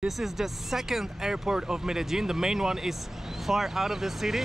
This is the second airport of Medellin. The main one is far out of the city.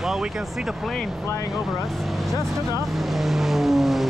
While we can see the plane flying over us, just enough.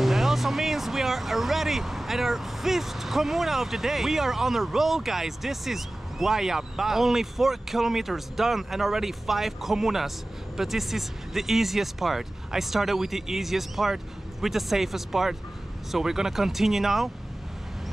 That also means we are already at our fifth comuna of the day. We are on a roll, guys. This is Guayabal. Only four kilometers done and already five comunas. But this is the easiest part. I started with the easiest part, with the safest part. So we're gonna continue now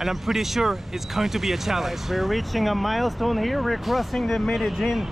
and I'm pretty sure it's going to be a challenge. we're reaching a milestone here. We're crossing the Medellin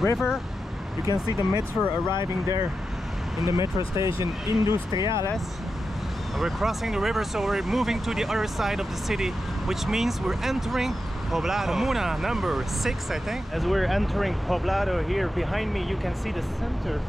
River. You can see the metro arriving there in the metro station Industriales. We're crossing the river, so we're moving to the other side of the city, which means we're entering Poblado. Comuna number six, I think. As we're entering Poblado here behind me, you can see the center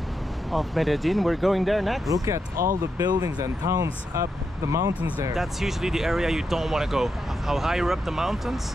of Medellin. We're going there next. Look at all the buildings and towns up the mountains there. That's usually the area you don't want to go. How higher up the mountains,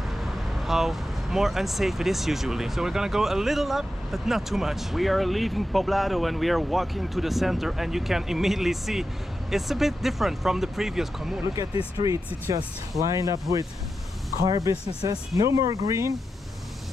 how more unsafe it is usually. So we're gonna go a little up, but not too much. We are leaving Poblado and we are walking to the center and you can immediately see it's a bit different from the previous commune. Look at these streets, it's just lined up with car businesses. No more green,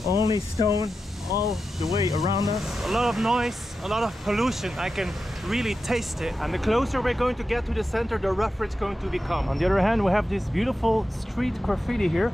only stone all the way around us. A lot of noise, a lot of pollution. I can really taste it. And the closer we're going to get to the center, the rougher it's going to become. On the other hand, we have this beautiful street graffiti here.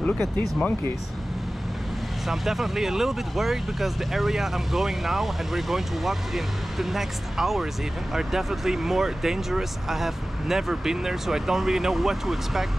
Look at these monkeys. So I'm definitely a little bit worried because the area I'm going now and we're going to walk in the next hours even are definitely more dangerous. I have never been there so I don't really know what to expect.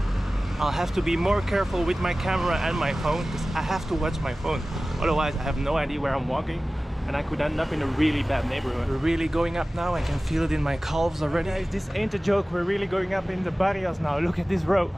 I'll have to be more careful with my camera and my phone because I have to watch my phone. Otherwise I have no idea where I'm walking and I could end up in a really bad neighborhood. We're really going up now. I can feel it in my calves already. Guys, this ain't a joke. We're really going up in the barrios now. Look at this road.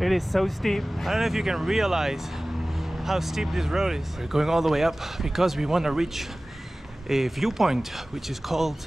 It is so steep. I don't know if you can realize how steep this road is. We're going all the way up because we want to reach a viewpoint which is called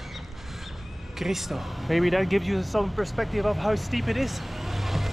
Cristo. Maybe that gives you some perspective of how steep it is.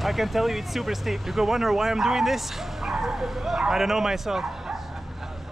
I can tell you it's super steep. You could wonder why I'm doing this. I don't know myself.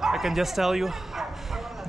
I can just tell you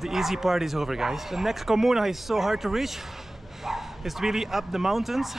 the easy part is over guys. The next comuna is so hard to reach. It's really up the mountains.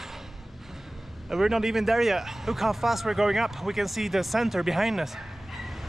And we're not even there yet. Look how fast we're going up. We can see the center behind us.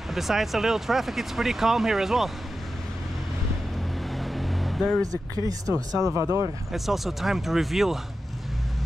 And besides a little traffic, it's pretty calm here as well. There is the Cristo Salvador. It's also time to reveal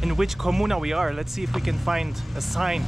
in which comuna we are. Let's see if we can find a sign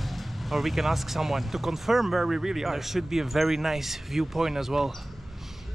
or we can ask someone to confirm where we really are. There should be a very nice viewpoint as well.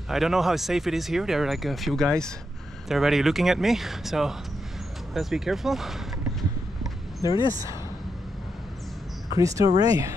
I don't know how safe it is here. There are like a few guys. They're already looking at me, so let's be careful. There it is. Cristo Rey.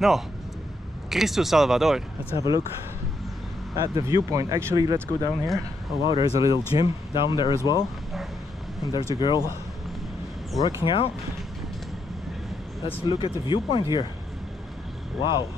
No, Cristo Salvador. Let's have a look at the viewpoint. Actually, let's go down here. Oh wow, there's a little gym down there as well. And there's a girl working out. Let's look at the viewpoint here. Wow.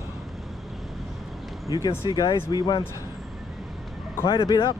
You can see guys, we went quite a bit up.